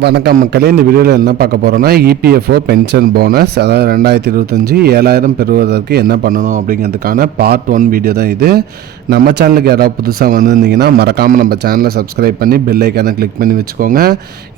வணக்கம் மக்களே இந்த வீடியோவில் என்ன பார்க்க போகிறோன்னா இபிஎஃப்ஓ பென்ஷன் போனஸ் அதாவது ரெண்டாயிரத்தி இருபத்தஞ்சி ஏழாயிரம் பெறுவதற்கு என்ன பண்ணணும் அப்படிங்கிறதுக்கான பார்ட் ஒன் வீடியோ தான் இது. நம்ம சேனலுக்கு யாராவது புதுசாக வந்திருந்தீங்கன்னா மறக்காமல் நம்ம சேனலை சப்ஸ்கிரைப் பண்ணி பெல் ஐக்கானை கிளிக் பண்ணி வச்சுக்கோங்க.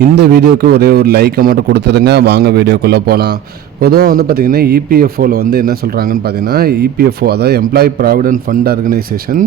இந்த வீடியோக்கு ஒரே ஒரு லைக்கை மட்டும் கொடுத்துருங்க. வாங்க வீடியோக்குள்ளே போகலாம் பொதுவாக வந்து பார்த்திங்கன்னா இபிஎஃப்ஓவில் வந்து என்ன சொல்கிறாங்கன்னு பார்த்தீங்கன்னா இபிஎஃப்ஓ அதாவது எம்ப்ளாயி ப்ராவிடென்ட் ஃபண்ட் ஆர்கனைசேஷன்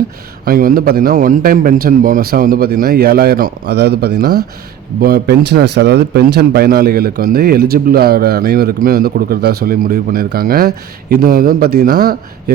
அவங்க வந்து பார்த்திங்கன்னா ஒன் டைம் பென்ஷன் போனஸாக வந்து பார்த்திங்கன்னா ஏழாயிரம் அதாவது பார்த்திங்கன்னா பென்ஷனர்ஸ் அதாவது பென்ஷன் பயனாளிகளுக்கு வந்து எலிஜிபிள் ஆகிற அனைவருக்குமே வந்து கொடுக்குறதா சொல்லி முடிவு பண்ணியிருக்காங்க. இது வந்து பார்த்திங்கன்னா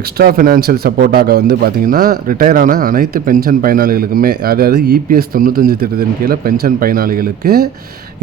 எக்ஸ்ட்ரா ஃபினான்ஷியல் சப்போர்ட்டாக வந்து பார்த்திங்கன்னா ரிட்டையர் ஆன அனைத்து பென்ஷன் பயனாளிகளுக்குமே அதாவது இபிஎஸ் தொண்ணூத்தஞ்சு திட்டத்தின் கீழே பென்ஷன் பயனாளிகளுக்கு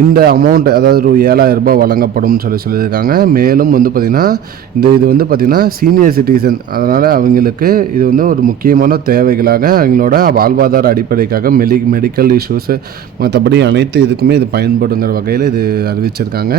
இந்த அமௌண்ட் அதாவது ஒரு ஏழாயிரம் ரூபாய் வழங்கப்படும் சொல்லி சொல்லியிருக்காங்க. மேலும் வந்து பார்த்திங்கன்னா இந்த இது வந்து பார்த்திங்கன்னா சீனியர் சிட்டிசன் அதனால் அவங்களுக்கு இது வந்து ஒரு முக்கியமான தேவைகளாக அவங்களோட வாழ்வாதார அடிப்படைக்காக மெடி மெடிக்கல் இஷ்யூஸு மற்றபடி அனைத்து இதுக்குமே இது பயன்படுங்கிற வகையில் இது அறிவிச்சிருக்காங்க.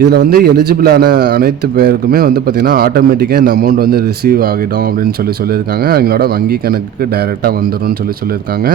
இதில் வந்து எலிஜிபிளான அனைத்து பேருக்குமே வந்து பார்த்திங்கன்னா ஆட்டோமேட்டிக்காக இந்த அமௌண்ட் வந்து ரிசீவ் ஆகிடும் அப்படின்னு சொல்லி சொல்லியிருக்காங்க. அவங்களோட வங்கி கணக்குக்கு டைரெக்டாக வந்துடும் சொல்லி சொல்லியிருக்காங்க.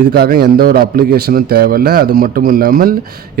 இதுக்காக எந்த ஒரு அப்ளிகேஷனும் தேவையில்லை. அது மட்டும் இல்லாமல்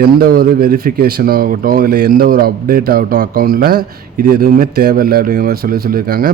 எந்த ஒரு வெரிஃபிகேஷன் ஆகட்டும் இல்லை எந்த ஒரு அப்டேட் ஆகட்டும் அக்கௌண்ட்டில் இது எதுவுமே தேவையில்லை அப்படிங்கிற மாதிரி சொல்லி சொல்லியிருக்காங்க.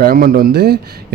பேமெண்ட் வந்து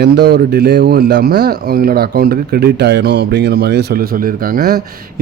எந்த ஒரு டிலேவும் இல்லாமல் அவங்களோட அக்கௌண்ட்டுக்கு கிரெடிட் ஆயிரும் அப்படிங்கிற மாதிரியும் சொல்லி சொல்லியிருக்காங்க.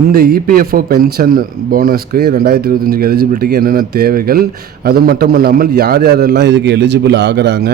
இந்த இபிஎஃப்ஓ பென்ஷன் போனஸ்க்கு ரெண்டாயிரத்தி இருபத்தஞ்சுக்கு எலிஜிபிலிட்டிக்கு என்னென்ன தேவைகள்? அது மட்டும் இல்லாமல் யார் யாரெல்லாம் இதுக்கு எலிஜிபிள் ஆகிறாங்க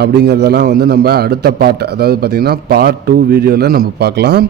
அப்படிங்கிறதெல்லாம் வந்து நம்ம அடுத்த பார்ட் அதாவது பார்த்திங்கன்னா பார்ட் டூ வீடியோவில் நம்ம பார்க்கலாம்.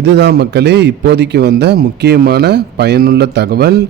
இதுதான் மக்களே இப்போதைக்கு வந்த முக்கியமான பயனுள்ள தகவல்.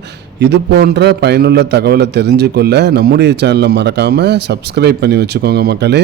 இது போன்ற பயனுள்ள தகவலை தெரிஞ்சுக்கொள்ள நம்முடைய சேனலை மறக்காமல் சப்ஸ்கிரைப் பண்ணி வச்சுக்கோங்க மக்களே.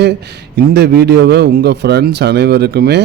இந்த வீடியோவை உங்கள் ஃப்ரெண்ட்ஸ் அனைவருக்குமே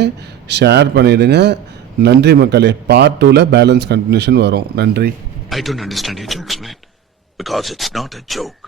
ஷேர் பண்ணிவிடுங்க நன்றி மக்களே. பார்ட் டூவில் பேலன்ஸ் கண்டினியூஷன் வரும். நன்றி. I don't understand your jokes, man. Because it's not a joke.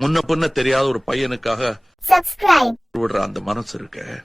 முன்ன பின்ன தெரியாத ஒரு பையனுக்காக subscribe. விடுற அந்த மனசு இருக்க.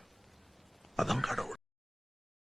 அதான் கடவுள்.